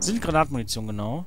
Sind Granatmunition, genau.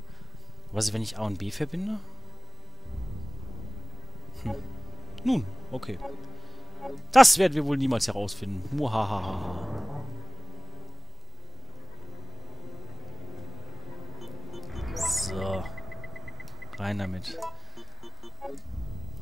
Was ist, wenn ich A und B verbinde? Hm. Nun, okay. Das werden wir wohl niemals herausfinden. Muhahaha. So. Rein damit.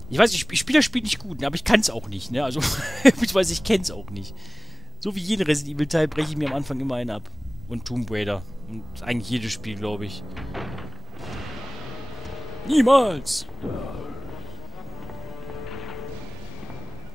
Ich weiß, ich, ich spiele das Spiel nicht gut, ne, aber ich kann es auch nicht, ne? Also, ich kenne es auch nicht. So wie jeden Resident Evil Teil breche ich mir am Anfang immer einen ab. Und Tomb Raider. Und eigentlich jedes Spiel, glaube ich. Niemals!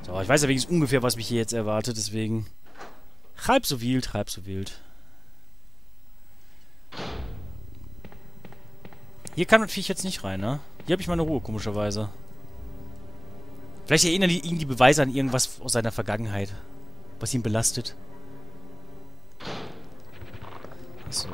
So, ich weiß ja wenigstens ungefähr, was mich hier jetzt erwartet, deswegen... Halb so wild, halb so wild. Hier kann das Viech jetzt nicht rein, ne? Hier habe ich meine Ruhe, komischerweise. Vielleicht erinnern ihn die Beweise an irgendwas aus seiner Vergangenheit. Was ihn belastet. So,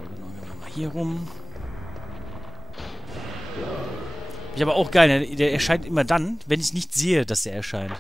hier rum. Ich aber auch geil, ne? der erscheint immer dann, wenn ich nicht sehe, dass der erscheint.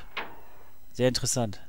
Sehr interessant.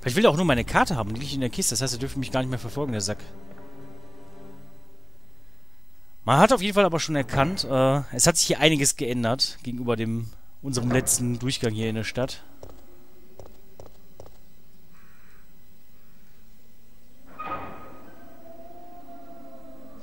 Vielleicht will auch nur meine Karte haben, die liegt in der Kiste. Das heißt, er dürfte mich gar nicht mehr verfolgen, der Sack. Man hat auf jeden Fall aber schon erkannt, äh, es hat sich hier einiges geändert gegenüber dem unserem letzten Durchgang hier in der Stadt.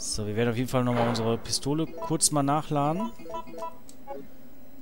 So, wir werden auf jeden Fall nochmal unsere Pistole kurz mal nachladen.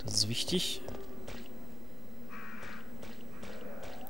Das ist wichtig.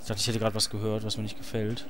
Ich dachte, ich hätte gerade was gehört, was mir nicht gefällt.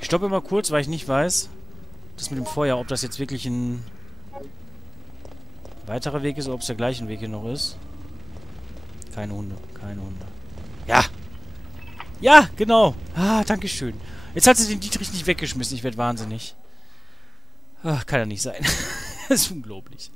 Ich stoppe immer kurz, weil ich nicht weiß, das mit dem Feuer, ob das jetzt wirklich ein weiterer Weg ist oder ob es der gleiche Weg hier noch ist. Keine Hunde, keine Hunde. Ja! Ja, genau! Ah, dankeschön. Jetzt hat sie den Dietrich nicht weggeschmissen. Ich werde wahnsinnig. Ach, kann ja nicht sein. das ist unglaublich.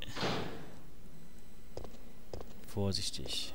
Vorsichtig.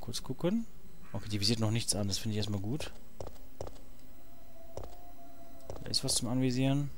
Kurz gucken. Okay, die visiert noch nichts an. Das finde ich erstmal gut. Da ist was zum Anvisieren.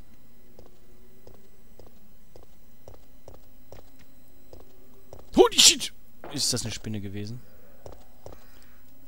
Holy shit! Ist das eine Spinne gewesen?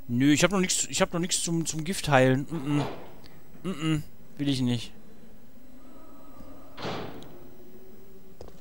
Nö, ich habe noch nichts. Ich habe noch nichts zum zum Gift heilen. Mm -mm. Mm -mm. Will ich nicht.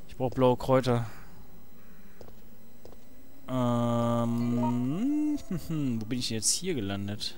Ich brauche blaue Kräuter. Ähm, wo bin ich jetzt hier gelandet?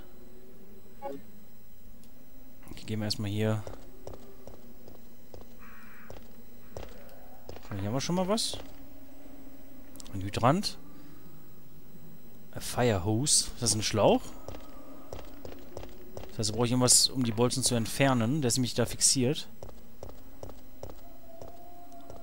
Okay, gehen wir erstmal hier. Hier haben wir schon mal was. Ein Hydrant. A Fire Hose. Ist das ein Schlauch? Das heißt, da brauche ich irgendwas, um die Bolzen zu entfernen. Der ist nämlich da fixiert.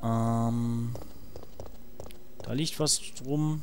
Ähm... Da liegt was drum.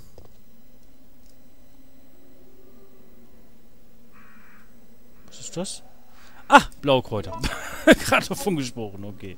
Was ist das? Ah, Blaukräuter. Gerade davon gesprochen, okay.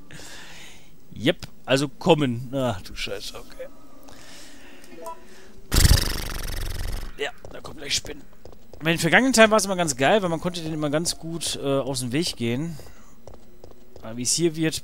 Yep, also kommen. Ach du Scheiße, okay. Ja, da kommt gleich Spinnen. Bei den vergangenen Teilen war es immer ganz geil, weil man konnte den immer ganz gut äh, aus dem Weg gehen. Aber wie es hier wird...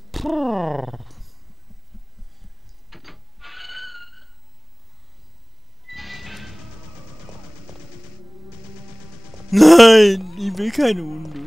Nein, ich will keine Hunde.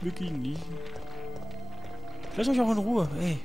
Wirklich nicht. Lasst euch auch in Ruhe. Ey.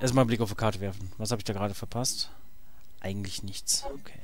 Erstmal einen Blick auf die Karte werfen. Was habe ich da gerade verpasst? Eigentlich nichts. Okay.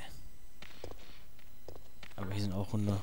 Aber hier sind auch Hunde.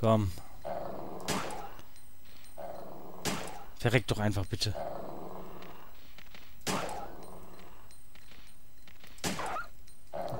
Komm. Verreck doch einfach, bitte.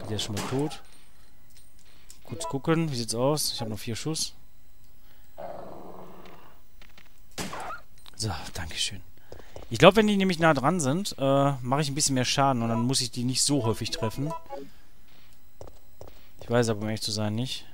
Der ist schon mal tot. Kurz gucken, wie sieht's aus? Ich habe noch vier Schuss. So, Dankeschön. Ich glaube, wenn die nämlich nah dran sind, äh, mache ich ein bisschen mehr Schaden und dann muss ich die nicht so häufig treffen Ich weiß aber, um ehrlich zu sein, nicht.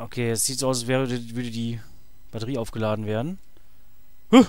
Okay, es sieht so aus, als wäre, würde die Batterie aufgeladen werden. Huh.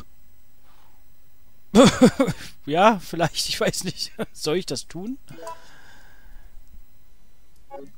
ja, vielleicht, ich weiß nicht. Soll ich das tun?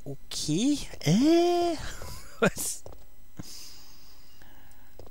Okay. Äh. Was?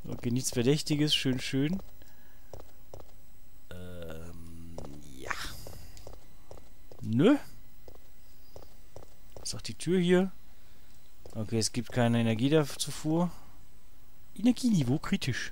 Okay, nichts Verdächtiges. Schön, schön. Ähm, ja. Nö. Was sagt die Tür hier? Okay, es gibt keine Energiezufuhr. Energieniveau kritisch.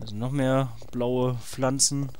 Also noch mehr blaue Pflanzen.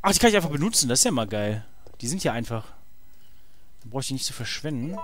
Ach, die kann ich einfach benutzen. Das ist ja mal geil. Die sind ja einfach. Da brauche ich die nicht zu verschwenden.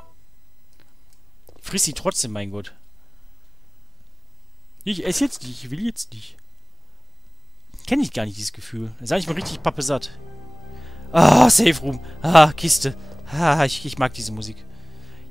Friss sie trotzdem, mein Gott. Ich esse jetzt nicht. Ich will jetzt nicht. Kenne ich gar nicht, dieses Gefühl. Sage ich mal richtig pappesatt. Ah, Safe Room. Ah, Kiste. Ah, ich, ich mag diese Musik.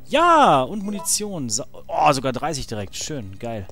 Ja, und Munition. Oh, sogar 30 direkt. Schön, geil.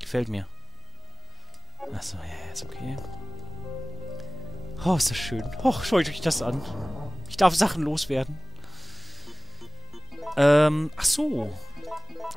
Gefällt mir. Achso, ja, ist okay. Oh, ist das schön. Och, schaut euch das an. Ich darf Sachen loswerden. Ähm, ach so.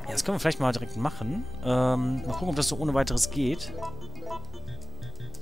Ja, das können wir vielleicht mal direkt machen. Ähm, mal gucken, ob das so ohne weiteres geht.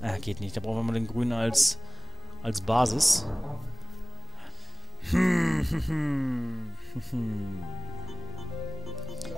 Ah, geht nicht. Da brauchen wir mal den grünen als, als Basis.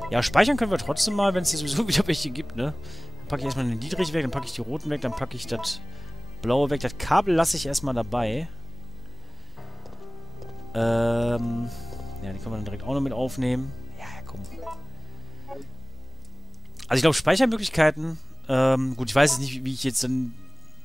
ja, speichern können wir trotzdem mal, wenn es hier sowieso wieder welche gibt, ne? Dann packe ich erstmal den Dietrich weg, dann packe ich die roten weg, dann packe ich das blaue weg. Das Kabel lasse ich erstmal dabei. Ähm... Ja, die können wir dann direkt auch noch mit aufnehmen. Ja, komm. Also ich glaube, Speichermöglichkeiten... Ähm, gut, ich weiß jetzt nicht, wie ich jetzt dann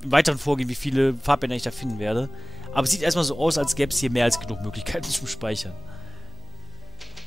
weiteren Vorgehen, wie viele Farbbänder ich da finden werde. Aber es sieht erstmal so aus, als gäbe es hier mehr als genug Möglichkeiten zum Speichern.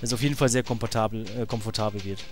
Das auf jeden Fall sehr komfortabel, äh, komfortabel wird.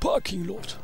Parking Lot.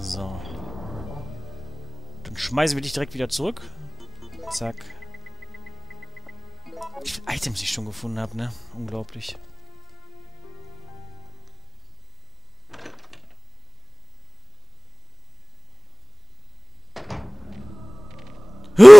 So. Dann schmeißen wir dich direkt wieder zurück. Zack. Wie viele Items ich schon gefunden habe, ne? Unglaublich.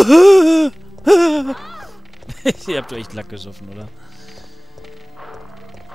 Ihr habt euch echt Lack gesoffen, oder?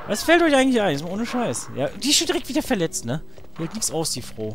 Was fällt euch eigentlich ein? Ist mal ohne Scheiß. Ja, die ist schon direkt wieder verletzt, ne? Hält nichts aus, die Frau.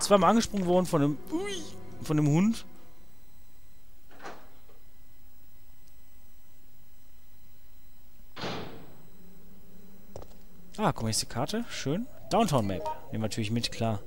Zweimal angesprungen worden von einem... Ui, von einem Hund. Ah, guck mal, hier ist die Karte. Schön. Downtown Map. Nehmen wir natürlich mit, klar.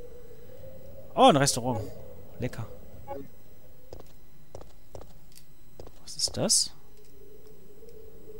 Oh, ein Restaurant. Lecker. Was ist das?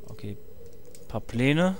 Okay. Paar Pläne.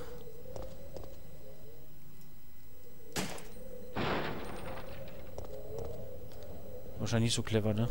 Wahrscheinlich nicht so clever, ne?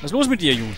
Was ist los mit dir, Jun?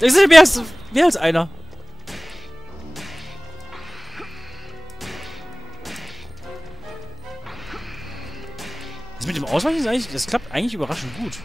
Das ist mehr als, mehr als einer. Ausweichen ist eigentlich, das klappt eigentlich überraschend gut.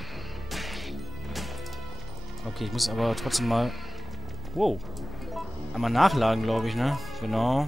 Okay, ich muss aber trotzdem mal Wow. Einmal nachladen, glaube ich, ne? Genau.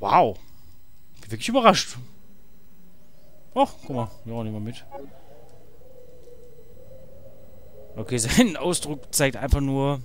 Wow. Bin wirklich überrascht. Och, guck mal. Ja, nehmen wir mit. Okay, sein Ausdruck zeigt einfach nur,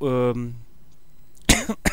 ähm,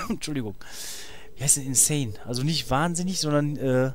Entschuldigung. Wie heißt denn insane? Also nicht wahnsinnig, sondern, äh,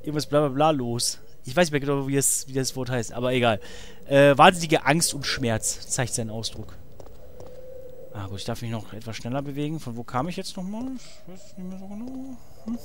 irgendwas bla bla bla los. Ich weiß nicht mehr genau, wie das, wie das Wort heißt, aber egal. Äh, wahnsinnige Angst und Schmerz zeigt seinen Ausdruck. Ah gut, ich darf mich noch etwas schneller bewegen. Von wo kam ich jetzt nochmal? Ich weiß nicht mehr so genau. Hm.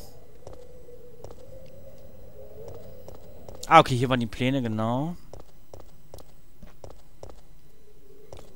Ah, okay, hier waren die Pläne, genau.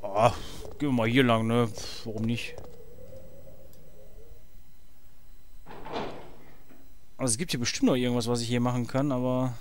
Oh, gehen wir mal hier lang, ne? Warum nicht? Also es gibt hier bestimmt noch irgendwas, was ich hier machen kann, aber...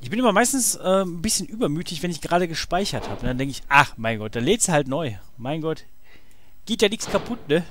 Ich bin immer meistens äh, ein bisschen übermütig, wenn ich gerade gespeichert habe. Dann denke ich, ach mein Gott, dann lädt es halt neu. Mein Gott. Geht ja nichts kaputt, ne?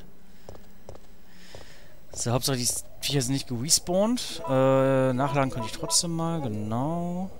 So, Hauptsache die Viecher sind nicht gerespawnt. Äh, nachladen könnte ich trotzdem mal, genau.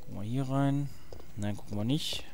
Gucken wir hier rein. Nein, gucken wir nicht.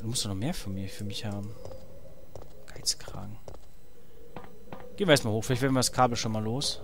Du musst doch noch mehr für mich, für mich haben. Geizkragen. Gehen wir erstmal hoch. Vielleicht werden wir das Kabel schon mal los.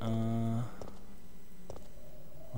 Äh.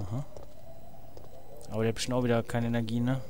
Aha. Aber der hat bestimmt auch wieder keine Energie, ne?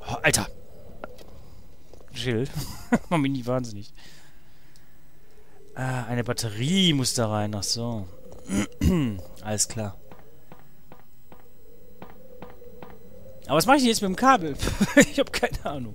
Oh, Alter! Chill. Mach mich nicht wahnsinnig. Ah, eine Batterie muss da rein. Ach so. Alles klar. Aber was mache ich jetzt mit dem Kabel? ich habe keine Ahnung.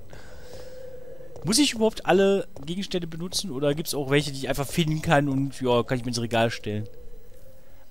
Muss ich überhaupt alle Gegenstände benutzen oder gibt es auch welche, die ich einfach finden kann und ja, kann ich mir ins Regal stellen?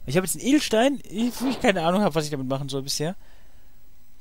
Ich habe jetzt einen Edelstein, wo ich keine Ahnung habe, was ich damit machen soll bisher.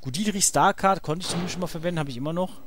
Gudidrich Starcard konnte ich zumindest schon mal verwenden, habe ich immer noch.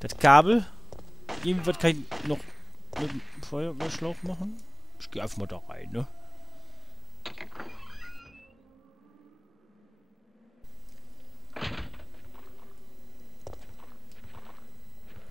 Das Kabel. Irgendwas kann ich noch mit dem Feuerwehrschlauch machen. Ich gehe einfach mal da rein, ne?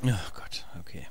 Ach Gott, okay.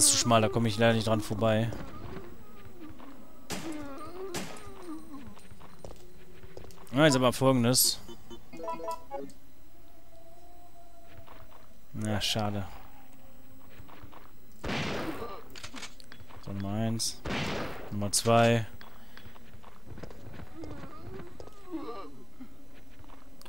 Das ist zu schmal, da komme ich leider nicht dran vorbei. Na, jetzt aber folgendes. Na, schade. So, Nummer 1. Nummer 2.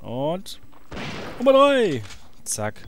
Und Nummer 3. Zack.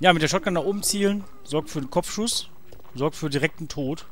Ja, mit der Shotgun nach oben zielen. Sorgt für den Kopfschuss. Sorgt für direkten Tod.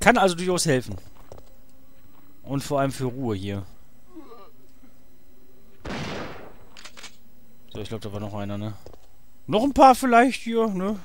Kann also durchaus helfen. Und vor allem für Ruhe hier. So, ich glaube, da war noch einer, ne? Noch ein paar vielleicht hier, ne?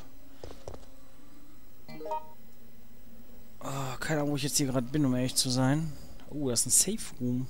Oh, keine Ahnung, wo ich jetzt hier gerade bin, um ehrlich zu sein. Oh, das ist ein Safe Room.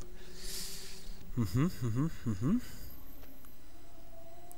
Mhm, mhm, mhm.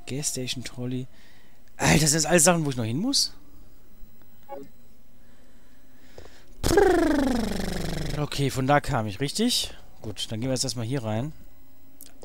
Gas Station Trolley. Alter, das sind alles Sachen, wo ich noch hin muss? Okay, von da kam ich, richtig? Gut, dann gehen wir jetzt erstmal hier rein.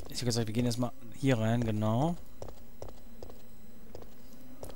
Ich habe gesagt, wir gehen erstmal hier rein, genau.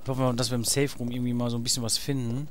Ich hoffe, dass wir im Safe Room irgendwie mal so ein bisschen was finden.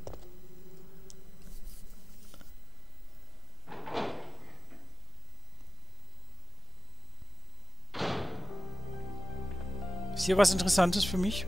Hier was Interessantes für mich?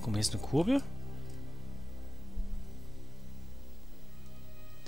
Guck mal, hier ist eine Kurbel.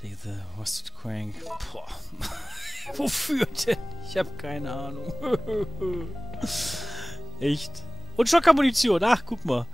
The Rusted Crank. Boah. Wofür denn? Ich habe keine Ahnung. Echt. Und Schocker-Munition. Ach, guck mal.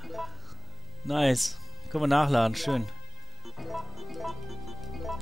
Nice. Können wir nachladen. Schön.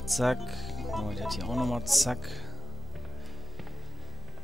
Zack. Oh, der hat hier auch nochmal. Zack.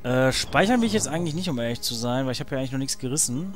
Äh, speichern will ich jetzt eigentlich nicht, um ehrlich zu sein, weil ich habe ja eigentlich noch nichts gerissen.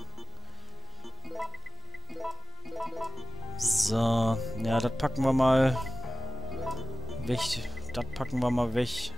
So. Ja, das packen wir mal weg. Das packen wir mal weg.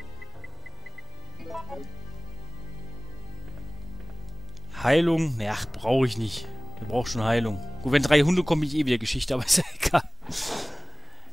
Heilung? Ja, brauche ich nicht. Wir brauchen schon Heilung. Gut, wenn drei Hunde kommen, bin ich eh wieder Geschichte, aber ist ja egal.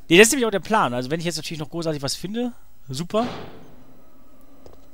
Ne, das ist nämlich auch der Plan. Also wenn ich jetzt natürlich noch großartig was finde, super.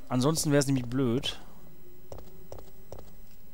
Ansonsten wäre es nämlich blöd.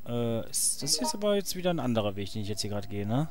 Äh, ist das jetzt aber jetzt wieder ein anderer Weg, den ich jetzt hier gerade gehe, ne?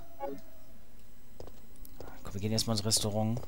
Komm, wir gehen erstmal ins Restaurant.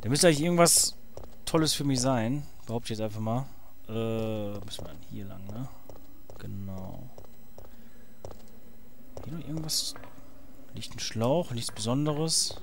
Da müsste eigentlich irgendwas Tolles für mich sein. Behaupte ich jetzt einfach mal. Äh, müssen wir dann hier lang, ne? Genau. Hier noch irgendwas? Liegt ein Schlauch, nichts Besonderes.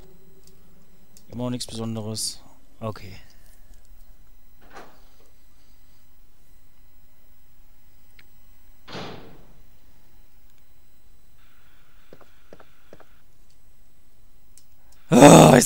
Immer noch nichts Besonderes. Okay.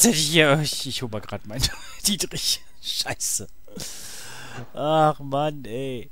Hätte ich hier... Ich, ich hole mal gerade meinen Dietrich. Scheiße. Ach, Mann, ey.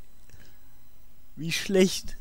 Wie schlecht.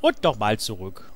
Und nochmal zurück.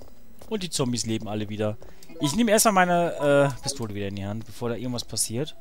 Und die Zombies leben alle wieder. Ich nehme erstmal meine äh, Pistole wieder in die Hand, bevor da irgendwas passiert.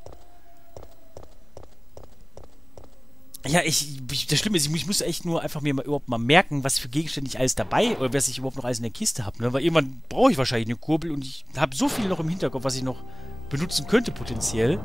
Ja, ich, ich, das Schlimme ist, ich, ich muss echt nur einfach mir mal, überhaupt mal merken, was für Gegenstände ich alles dabei oder was ich überhaupt noch alles in der Kiste habe. Ne? Weil irgendwann brauche ich wahrscheinlich eine Kurbel und ich habe so viel noch im Hinterkopf, was ich noch benutzen könnte potenziell.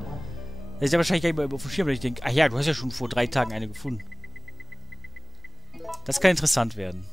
Das ist ja wahrscheinlich gar nicht mehr auf dem Schirm, weil ich denke, ach ja, du hast ja schon vor drei Tagen eine gefunden. Das kann interessant werden.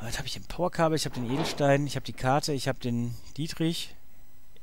Was habe ich im Powerkabel? Ich habe den Edelstein, ich habe die Karte, ich habe den Dietrich.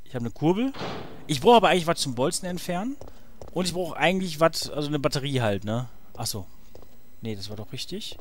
Ich habe eine Kurbel. Ich brauche aber eigentlich was zum Bolzen entfernen. Und ich brauche eigentlich was, also eine Batterie halt, ne? Achso. Nee, das war doch richtig.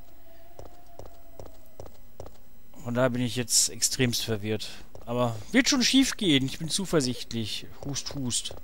Von daher bin ich jetzt extremst verwirrt. Aber wird schon schief gehen. Ich bin zuversichtlich. Hust, hust.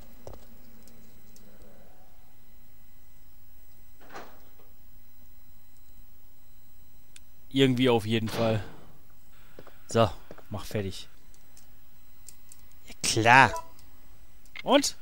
Irgendwie auf jeden Fall. So, mach fertig. Ja, klar. Und?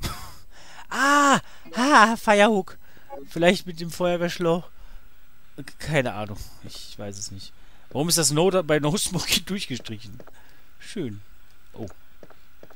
ah! Ha! Firehawk. Vielleicht mit dem Feuerwehrschlauch. Keine Ahnung. Ich weiß es nicht. Warum ist das No bei No Smoking durchgestrichen? Schön. Oh.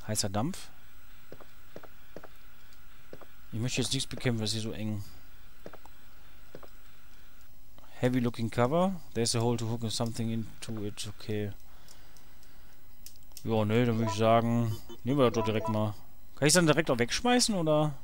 Heißer Dampf. Ich möchte jetzt nichts bekämpfen, was hier so eng Heavy looking cover. There's a hole to hook something into it. Okay. Ja, ne, dann würde ich sagen, nehmen wir das doch direkt mal. Kann ich es dann direkt auch wegschmeißen, oder?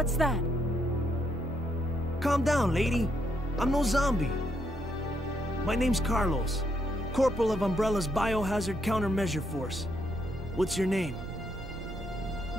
What's that? Calm down, lady. I'm no zombie. My name's Carlos, Corporal of Umbrella's Biohazard Countermeasure Force. What's your name?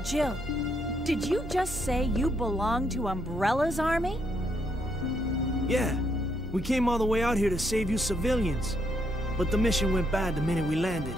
Jill, did you just say you belong to Umbrella's army? Yeah. We came all the way out here to save you civilians. But the mission went bad the minute we landed.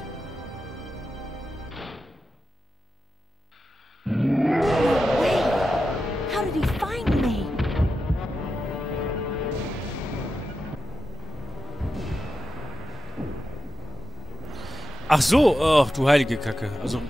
Ach so, ach du heilige Kacke. Also,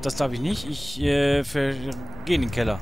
das darf ich nicht. Ich, äh, gehe in den Keller.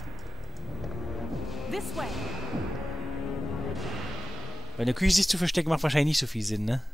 This way. Bei der Küche sich zu verstecken macht wahrscheinlich nicht so viel Sinn, ne?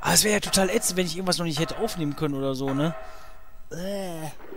Aber es wäre ja total ätzend, wenn ich irgendwas noch nicht hätte aufnehmen können oder so, ne? Äh.